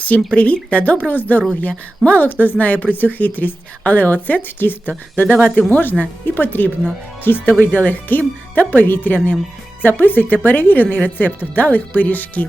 Всім привіт та доброго здоров'я! Мало хто знає про цю хитрість, але оцет в тісто додавати можна і потрібно. Тісто вийде легким та повітряним. Записуйте перевірений рецепт вдалих пиріжків.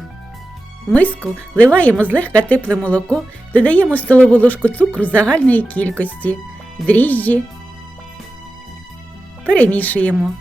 В миску вливаємо злегка тепле молоко, додаємо столову ложку цукру загальної кількості, дріжджі, перемішуємо.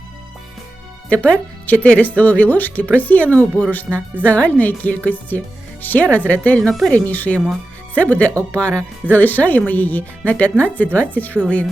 Тепер 4 столові ложки просіяного борошна загальної кількості. Ще раз ретельно перемішуємо. Це буде опара, залишаємо її на 15-20 хвилин.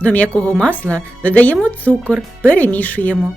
До м'якого масла додаємо цукор, перемішуємо.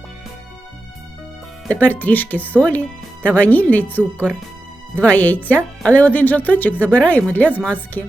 Тепер трішки солі та ванільний цукор. Два яйця, але один жовточок забираємо для змазки.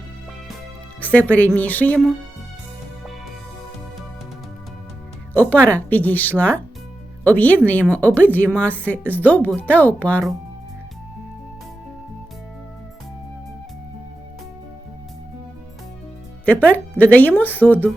Все перемішуємо. Опара підійшла. Об'єднуємо обидві маси здобу та опару. Тепер додаємо соду.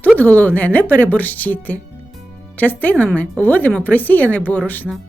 Тут головне не переборщити. Частинами вводимо просіяне борошно.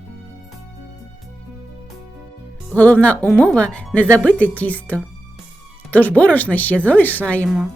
Головна умова не забити тісто. Тож борошно ще залишаємо.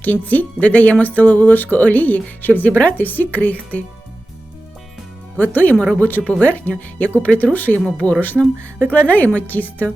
В кінці додаємо столову ложку олії, щоб зібрати всі крихти. Готуємо робочу поверхню, яку притрушуємо борошном, викладаємо тісто.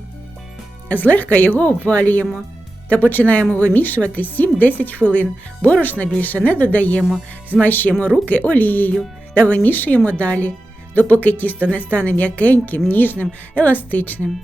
Злегка його обвалюємо та починаємо вимішувати 7-10 хвилин. Борошна більше не додаємо, змащуємо руки олією та вимішуємо далі, допоки тісто не стане м'якеньким, ніжним, еластичним.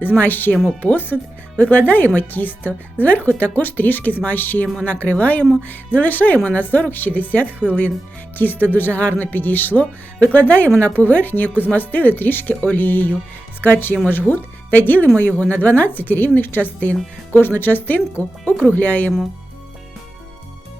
Змащуємо посуд, викладаємо тісто, зверху також трішки змащуємо, накриваємо, залишаємо на 40-60 хвилин. Тісто дуже гарно підійшло, викладаємо на поверхню, яку змастили трішки олією, скачуємо жгут та ділимо його на 12 рівних частин. Кожну частинку округляємо.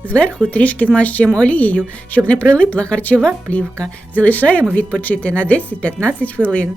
Зверху трішки змащуємо олією, щоб не прилипла харчова плівка. Залишаємо відпочити на 10-15 хвилин.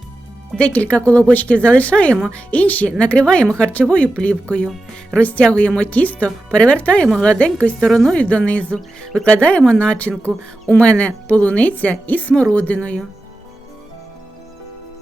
Декілька колобочків залишаємо, інші накриваємо харчовою плівкою. Розтягуємо тісто, перевертаємо гладенькою стороною донизу, викладаємо начинку. У мене полуниця із смородиною.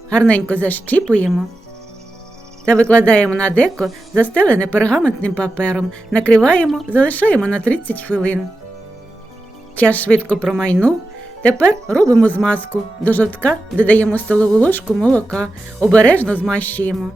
Гарненько защіпуємо та викладаємо на деко, застелене пергаментним папером, накриваємо, залишаємо на 30 хвилин. Час швидко промайнув. Тепер робимо змазку. До жовтка додаємо столову ложку молока, обережно змащуємо.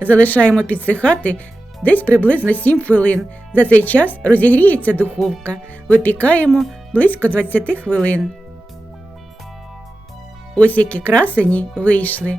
Залишаємо підсихати десь приблизно 7 хвилин. За цей час розігріється духовка. Випікаємо близько 20 хвилин. Ось які красені вийшли.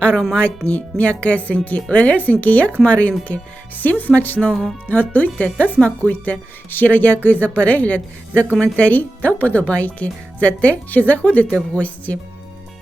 Ароматні, м'якесенькі, легесенькі, як хмаринки. Всім смачного! Готуйте та смакуйте. Щиро дякую за перегляд, за коментарі та вподобайки, за те, що заходите в гості.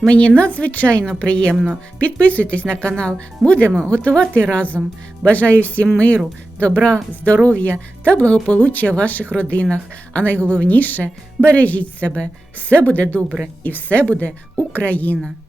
Мені надзвичайно приємно. Підписуйтесь на канал, будемо готувати разом. Бажаю всім миру, добра, здоров'я та благополуччя в ваших родинах. А найголовніше бережіть себе. Все буде добре і все буде Україна!